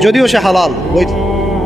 যদিও সে হালাল, বৈধ।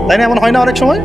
তাই না, এমন হয় না অনেক সময়?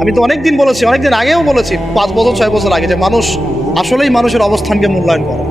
আমি তো অনেক দিন বলেছি অনেক দিন আগেও বলেছি, পাঁচ বছর, ছয় বছর আগে, যে মানুষ আসলেই মানুষের অবস্থানকে মূল্যায়ন করে।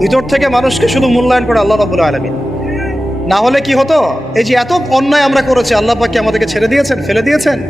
ভিতর থেকে মানুষকে শুধু মূল্যায়ন করে আল্লাহ রবুল আলমিন। না হলে কি হতো? এই যে এত অন্যায় আমরা করেছি, আল্লাহ পাক কি আমাদেরকে ছেড়ে দিয়েছেন, ফেলে দিয়েছেন?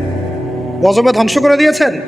গজবে ধ্বংস করে দিয়েছেন?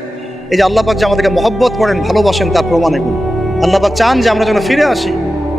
এই যে আল্লাহ পাক যে আমাদেরকে মহব্বত করেন, ভালোবাসেন, তার প্রমাণ এগুলো আল্লাহ পাক চান যে আমরা যেন ফিরে আসি।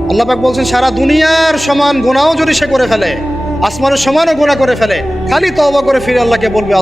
আল্লাহ পাক বলছেন, সারা দুনিয়ার সমান গুণাও যদি সে করে ফেলে আসমানের সমানও গোনা করে ফেলে। খালি তওবা করে ফিরে আল্লাহকে বলবে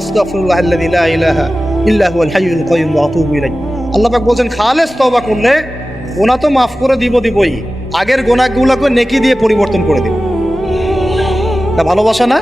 লা ইলাহা ইল্লা হাইয়ুল ইলাইহি। আল্লাহ খালেস করলে গুনাহ তো মাফ করে দিব দিবই। আগের গুনাহগুলোকে নেকি দিয়ে পরিবর্তন করে দিব। তা ভালোবাসা না?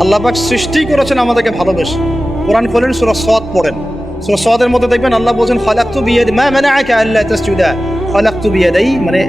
আল্লাহ পাক সৃষ্টি করেছেন আমাদেরকে ভালোবেসে। কোরআন খোলেন, সুরা সদ পড়েন। সুরা সদের মধ্যে দেখবেন আল্লাহ বলছেন, ফালাক্তু বিয়ে মা মানে আকে আল্লাহ তাসজুদা। ফালাক্তু বিয়ে দেই মানে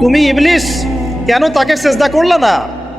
তুমি ইবলিস, কেন তাকে সেজদা করলা না?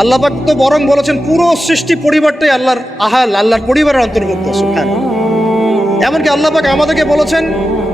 আল্লাহ পাক তো বরং বলেছেন, পুরো সৃষ্টি পরিবারটাই আল্লাহর আহাল, আল্লাহর পরিবারের অন্তর্ভুক্ত সুখান এমনকি আল্লাহ পাক আমাদেরকে বলেছেন,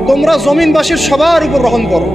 তোমরা জমিনবাসীর সবার উপর রহম করো।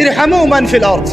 এর হ্যামু মানফিল অর্থ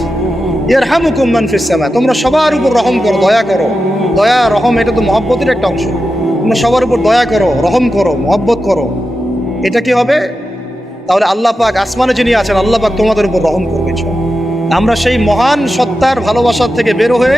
এর হ্যামু কুম মানফিস তোমরা সবার উপর রহম করো, দয়া করো। দয়া, রহম এটা তো মহব্বতের একটা অংশ। তোমরা সবার উপর দয়া করো, রহম করো, মহব্বত করো। এটা কি হবে? তাহলে আল্লাহ পাক আসমানে যিনি আছেন, আল্লাহ পাক তোমাদের উপর রহম করবে আমরা সেই মহান সত্তার ভালোবাসার থেকে বের হয়ে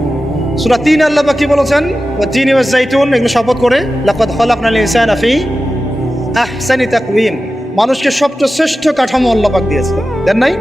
সুরা তিন আল্লাহ কি বলেছেন? ও তিন জাইতুন এগুলো শপথ করে, লাকাদ খলাকনাল ইনসানা ফি আহসানি তাকওয়িম। মানুষকে সবচেয়ে শ্রেষ্ঠ কাঠামো আল্লাহ পাক দিয়েছে। দেন নাই?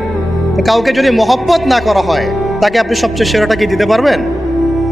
কাউকে যদি মহব্বত না করা হয়, তাকে আপনি সবচেয়ে সেরাটা কি দিতে পারবেন?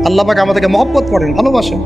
আল্লাহ পাক আমাদেরকে মহব্বত করেন, ভালোবাসেন।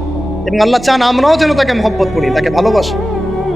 এবং আল্লাহ চান আমরাও যেন তাকে মহব্বত করি, তাকে ভালোবাসি।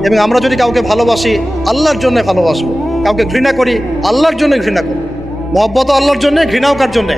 এবং আমরা যদি কাউকে ভালোবাসি, আল্লাহর জন্য ভালোবাসবো। কাউকে ঘৃণা করি, আল্লাহর জন্য ঘৃণা করি। মহব্বত আল্লাহর জন্য, ঘৃণাও কার জন্যে?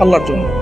আল্লাহর জন্য।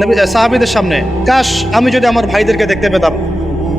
নবী সাহাবিদের সামনে, কাশ, আমি যদি আমার ভাইদেরকে দেখতে পেতাম।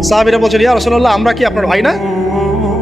সাহাবিরা বলছেন ইয়া রসল্লাহ আমরা কি আপনার ভাই না?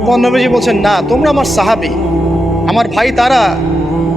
তখন নবীজি বলছেন, না, তোমরা আমার সাহাবি। আমার ভাই তারা,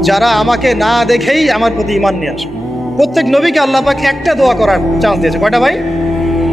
যারা আমাকে না দেখেই আমার প্রতি ইমান নিয়ে আসবে। প্রত্যেক নবীকে আল্লাহ পাক একটা দোয়া করার চান্স দিয়েছে। কয়টা ভাই?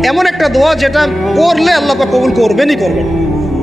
এমন একটা দোয়া যেটা করলে আল্লাহ পাক কবুল করবেনই করবেন।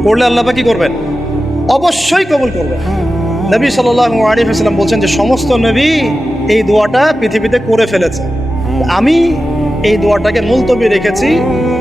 করলে আল্লাহ পাক কি করবেন? অবশ্যই কবুল করবেন। নবী সাল্লাহ আলী হাসলাম বলছেন যে, সমস্ত নবী এই দোয়াটা পৃথিবীতে করে ফেলেছে। আমি এই দোয়াটাকে মুলতবি রেখেছি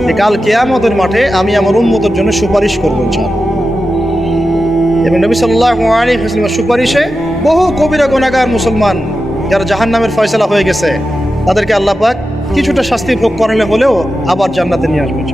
যে কাল কেয়ামতের মাঠে আমি আমার উন্মতের জন্য সুপারিশ করব এবং নবী সাল্লাহ সুপারিশে বহু কবিরা গুণাগার মুসলমান যারা জাহান নামের ফয়সলা হয়ে গেছে, তাদেরকে আল্লাহ পাক কিছুটা শাস্তি ভোগ করালে হলেও আবার জান্নাতে নিয়ে আসবেন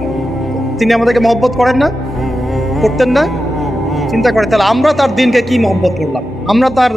তিনি আমাদেরকে মহব্বত করেন না, করতেন না। চিন্তা করে তাহলে আমরা তার দিনকে কি মহব্বত করলাম? আমরা তার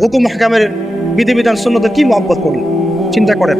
হুকুম হাকামের বিধিবিধান শূন্যতে কি মহব্বত করলাম? চিন্তা করেন।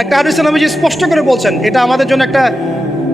একটা হাদিস নবীজি স্পষ্ট করে বলছেন, এটা আমাদের জন্য একটা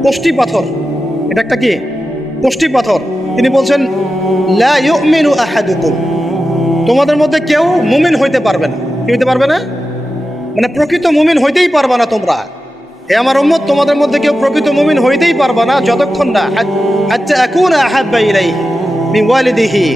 কষ্টি পাথর। এটা একটা কি? কষ্টি পাথর। তিনি বলছেন, লা তোমাদের মধ্যে কেউ মুমিন হইতে পারবে না। কি হইতে পারবে না? মানে প্রকৃত মুমিন হইতেই পারবে না তোমরা। হে আমার উম্মত, তোমাদের মধ্যে কেউ প্রকৃত মুমিন হইতেই পারবে না, যতক্ষণ না আচ্ছা এখন আহাব্বা ইলাইহি, মিন ওয়ালিদিহি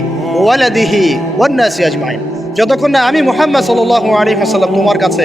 যতক্ষণ না আমি মুহাম্মদ সাল্লাল্লাহু আলাইহি ওয়াসাল্লাম তোমার কাছে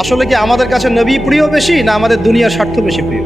আসলে কি আমাদের কাছে নবী প্রিয় বেশি না আমাদের দুনিয়ার স্বার্থ বেশি প্রিয়?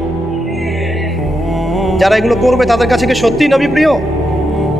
যারা এগুলো করবে, তাদের কাছে কি সত্যিই নবী প্রিয়?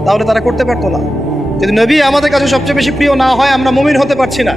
তাহলে তারা করতে পারতো না। যদি নবী আমাদের কাছে সবচেয়ে বেশি প্রিয় না হয়, আমরা মুমিন হতে পারছি না।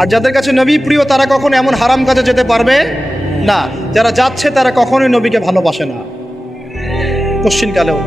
আর যাদের কাছে নবী প্রিয়, তারা কখনো এমন হারাম কাজে যেতে পারবে না। যারা যাচ্ছে, তারা কখনোই নবীকে ভালোবাসে না। কোশ্চিনকালেও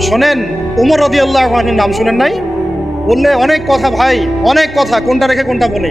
শোনেন, উমর রদি আল্লাহ নাম শুনেন নাই? বললে অনেক কথা ভাই, অনেক কথা। কোনটা রেখে কোনটা বলে?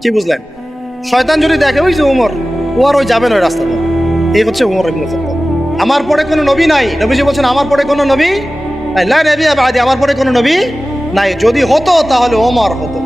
কি বুঝলেন? শয়তান যদি দেখে, ওই যে উমর, ও আর ওই যাবে না ওই রাস্তাতে এই হচ্ছে উমর ইবনে খাত্তাব। আমার পরে কোনো নবী নাই। নবীজি বলছেন, আমার পরে কোনো নবী লা নবী আবাদি, আমার পরে কোনো নবী নাই। যদি হতো, তাহলে ওমর হতো।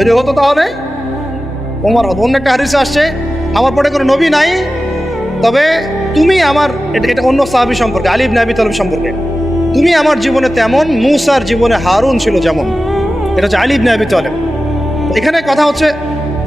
যদি হতো, তাহলে ওমর হতো। অন্য একটা হাদিসে আসছে, আমার পরে কোনো নবী নাই, তবে তুমি আমার এটা এটা অন্য সাহাবি সম্পর্কে আলিব নাবি তলব সম্পর্কে। তুমি আমার জীবনে তেমন, মুসার জীবনে হারুন ছিল যেমন। এটা হচ্ছে আলিব নাবি তলেব। এখানে কথা হচ্ছে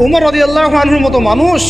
উমর রদি আল্লাহ আনহুর মতো মানুষ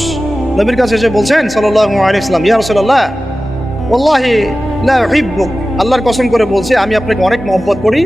নবীর কাছে এসে বলছেন সাল্লাহ আলিয়াল্লাম ইয়া রসল্লাহ ওল্লাহি আল্লাহর কসম করে বলছে, আমি আপনাকে অনেক মহব্বত করি,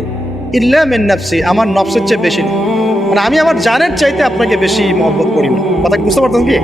ইল্লা মিন নাফসি, আমার নফসের চেয়ে বেশি না। মানে আমি আমার জানের চাইতে আপনাকে বেশি মহব্বত করি না। কথা বুঝতে পারতাম কি?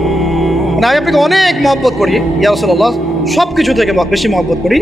মানে আমি আপনাকে অনেক মহব্বত করি, ইয়া রসল্লাহ সব কিছু থেকে বেশি মহব্বত করি,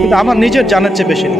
কিন্তু আমার নিজের জানের চেয়ে বেশি না।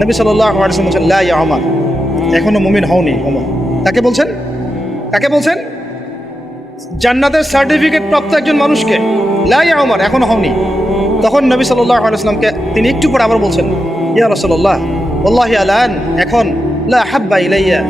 নবী সাল্লাহ আলিয়াল্লাম বলছেন, লা ইয়া আমার এখনও মুমিন হওনি অমর কাকে বলছেন? কাকে বলছেন? জান্নাতের সার্টিফিকেট প্রাপ্ত একজন মানুষকে লাই আমার এখনও হওনি। তখন নবী সাল্লাহ আলাইসলামকে তিনি একটু পরে আবার বলছেন, ইয়া রসল্লাহ আল্লাহ আলান, এখন লা হাব্বা ইলাইয়া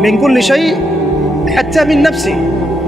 মিঙ্কুল নিশাই হাচ্চা মিন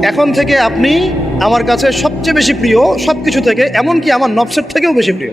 এখন থেকে আপনি আমার কাছে সবচেয়ে বেশি প্রিয় সব কিছু থেকে, এমনকি আমার নফসের থেকেও বেশি প্রিয়।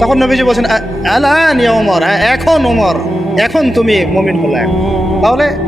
তখন নবীজি বলছেন, "আ- আলান ইয়া ওমর হ্যাঁ এখন ওমর এখন তুমি মমিন হলে। তাহলে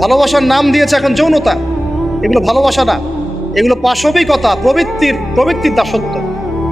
ভালোবাসার নাম দিয়েছে এখন যৌনতা। এগুলো ভালোবাসা না। এগুলো পাশবিকতা, প্রবৃত্তির প্রবৃত্তির দাসত্ব।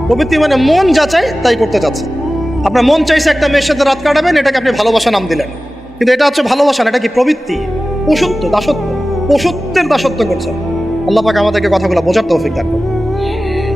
প্রবৃত্তি মানে মন যা চায় তাই করতে চাচ্ছে আপনার মন চাইছে একটা মেয়ের সাথে রাত কাটাবেন, এটাকে আপনি ভালোবাসা নাম দিলেন। কিন্তু এটা হচ্ছে ভালোবাসা না, এটা কি প্রবৃত্তি? পশুত্ব, দাসত্ব। পশুত্বের দাসত্ব করছে আল্লাহ পাক আমাদেরকে কথাগুলো বোঝার তৌফিক দান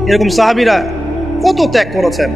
এরকম সাহাবিরা কত ত্যাগ করেছেন।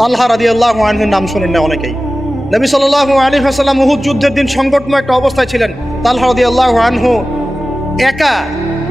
আল্লাহ রাদি আল্লাহ আনহুর নাম শোনেন না অনেকেই। নবী সাল্লাহ আলী হাসাল্লাম উহুদ যুদ্ধের দিন সংকটময় একটা অবস্থায় ছিলেন। তাল্লাহ রাদি আল্লাহ আনহু একা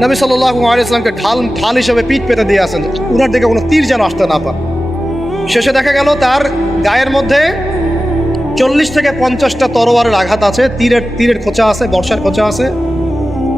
নবী সাল্লাহ আলী ইসলামকে ঢাল ঢাল হিসেবে পিঠ পেতে দিয়ে আসেন। উনার দিকে কোনো তীর যেন আসতে না পান শেষে দেখা গেল তার গায়ের মধ্যে চল্লিশ থেকে পঞ্চাশটা তরোয়ারের আঘাত আছে। তীরের তীরের খোঁচা আছে, বর্ষার খোঁচা আছে।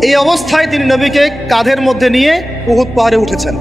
এই অবস্থায় তিনি নবীকে কাঁধের মধ্যে নিয়ে উহুদ পাহাড়ে উঠেছেন।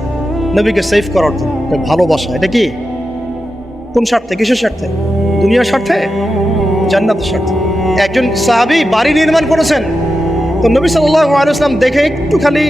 নবীকে সেভ করার জন্য। ভালোবাসা, এটা কি? কোন স্বার্থে? কিসের স্বার্থে? দুনিয়ার স্বার্থে, জান্নাতের স্বার্থে। একজন সাহাবি বাড়ি নির্মাণ করেছেন, তো নবী আলাইসলাম দেখে একটু খালি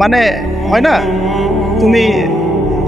মানে হয় না? তুমি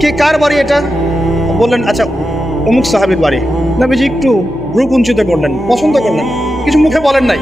কে, কার বাড়ি এটা? বললেন আচ্ছা অমুক সাহাবির বাড়ি। নবীজি একটু রূপ উঞ্চিত করলেন, পছন্দ করলেন। কিছু মুখে বলেন নাই।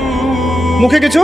মুখে কিছু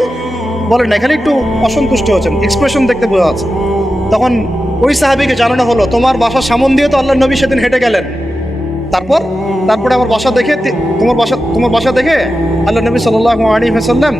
বলেন না এখানে একটু অসন্তুষ্ট হচ্ছেন এক্সপ্রেশন দেখতে বোঝা যাচ্ছে। তখন ওই সাহাবিকে জানানো হলো, তোমার বাসার সামন দিয়ে তো আল্লাহ নবী সেদিন হেঁটে গেলেন। তারপর? তারপরে আমার বাসা দেখে তোমার বাসা তোমার বাসা দেখে আল্লাহ নবী সাল্লাহ আলী হাসাল্লাম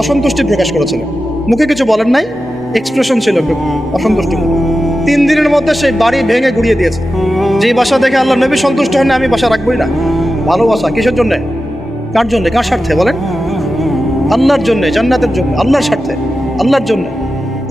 অসন্তুষ্টি প্রকাশ করেছিলেন। মুখে কিছু বলেন নাই এক্সপ্রেশন ছিল অসন্তুষ্টি তিন দিনের মধ্যে সেই বাড়ি ভেঙে গুড়িয়ে দিয়েছে। যেই বাসা দেখে আল্লাহ নবী সন্তুষ্ট হন, আমি বাসা রাখবোই না। ভালোবাসা কিসের জন্যে? কার জন্যে? কার স্বার্থে বলেন? আল্লাহর জন্য, জান্নাতের জন্য, আল্লাহর স্বার্থে, আল্লাহর জন্য।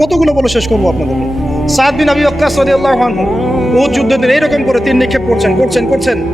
কতগুলো বলে শেষ করব আপনাদেরকে? সাদ বিন আবি অক্কাস রাদিয়াল্লাহু আনহু ও এইরকম করে তীর নিক্ষেপ করছেন করছেন করছেন।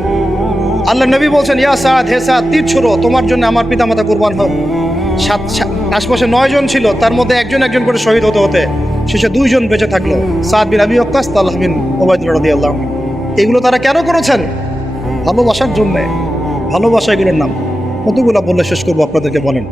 আল্লাহ নবী বলছেন, ইয়া সাদ, হে সাদ, তীর ছোড়ো, তোমার জন্য আমার পিতামাতা কুরবান হোক। সাত, সাত- আশপাশে নয় জন ছিল, তার মধ্যে একজন একজন করে শহীদ হতে হতে শেষে দুইজন বেঁচে থাকল। সাদ বিন আবি অক্কাস তাল্লাহ বিন ওবায়দুল্লাহ রাদিয়াল্লাহু আল্লাহ এগুলো তারা কেন করেছেন? ভালোবাসার জন্যে। ভালোবাসা এগুলোর নাম। কতগুলো বললে শেষ করব আপনাদেরকে বলেন।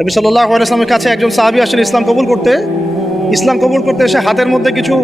নবী সাল্লাহ আলাইসলামের কাছে একজন সাহাবি আসেন ইসলাম কবুল করতে। ইসলাম কবুল করতে এসে হাতের মধ্যে কিছু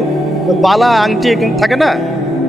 বালা, আংটি থাকে না,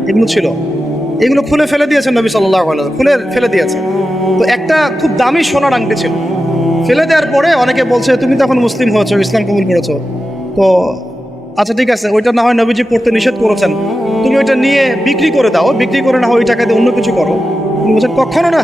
এগুলো ছিল। এগুলো খুলে ফেলে দিয়েছেন নবী সাল্লাহ খুলে ফেলে দিয়েছে। তো একটা খুব দামি সোনার আংটি ছিল। ফেলে দেওয়ার পরে অনেকে বলছে, তুমি তো এখন মুসলিম হয়েছো, ইসলাম কবুল করেছ। তো আচ্ছা ঠিক আছে, ওইটা না হয় নবীজি পড়তে নিষেধ করেছেন। তুমি ওইটা নিয়ে বিক্রি করে দাও। বিক্রি করে না হয় ওই টাকা দিয়ে অন্য কিছু করো। তুমি বলছেন, কখনো না।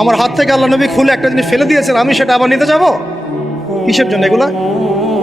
আমার হাত থেকে আল্লাহ নবী খুলে একটা জিনিস ফেলে দিয়েছেন, আমি সেটা আবার নিতে যাব? কিসের জন্য এগুলা?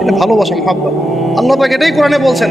এটা ভালোবাসা, মহাব্বত। আল্লাহ পাক এটাই কোরআনে বলছেন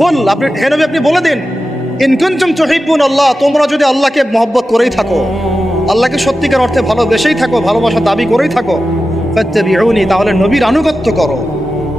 কুল, আপনি, হে নবী, আপনি বলে দিন ইনকুনতুম তুহিব্বুন আল্লাহ তোমরা যদি আল্লাহকে মহব্বত করেই থাকো, আল্লাহকে সত্যিকার অর্থে ভালোবেসেই থাকো, ভালোবাসা দাবি করেই থাকো, ফাত্তাবিউনি তাহলে নবীর আনুগত্য করো।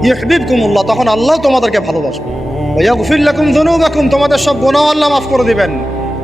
ইউহিব্বুকুমুল্লাহ তখন আল্লাহ তোমাদেরকে ভালোবাসবে। ওয়া ইয়াগফির লাকুম যুনুবাকুম তোমাদের সব গুনাহ আল্লাহ মাফ করে দিবেন।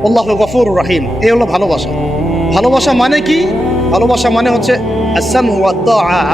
আল্লাহু গফুরুর রহিম এই হলো ভালোবাসা। ভালোবাসা মানে কি? ভালোবাসা মানে হচ্ছে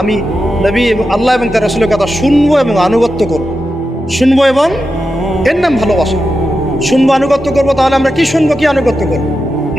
আমি নবী আল্লাহ এবং তার রসুলের কথা শুনব এবং আনুগত্য করব। শুনব এবং এর নাম ভালোবাসা। শুনব, আনুগত্য করব, তাহলে আমরা কি শুনব, কি আনুগত্য করব?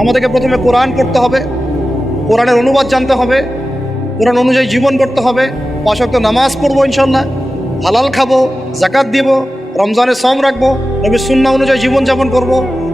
আমাদেরকে প্রথমে কোরআন পড়তে হবে, কোরআনের অনুবাদ জানতে হবে, কোরআন অনুযায়ী জীবন করতে হবে পাঁচক্ত নামাজ পড়ব ইনশাল্লাহ হালাল খাব জাকাত দিব, রমজানের সম রাখব, নবীর সুন্না অনুযায়ী জীবনযাপন করব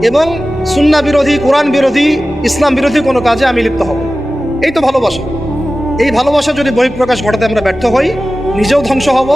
এবং সুন্না বিরোধী, কোরআন বিরোধী, ইসলাম বিরোধী কোনো কাজে আমি লিপ্ত হব এই তো ভালোবাসা। এই ভালোবাসা যদি বহিঃপ্রকাশ ঘটাতে আমরা ব্যর্থ হই, নিজেও ধ্বংস হব,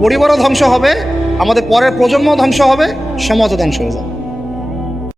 পরিবারও ধ্বংস হবে, আমাদের পরের প্রজন্মও ধ্বংস হবে, সমাজও ধ্বংস হয়ে যাবে।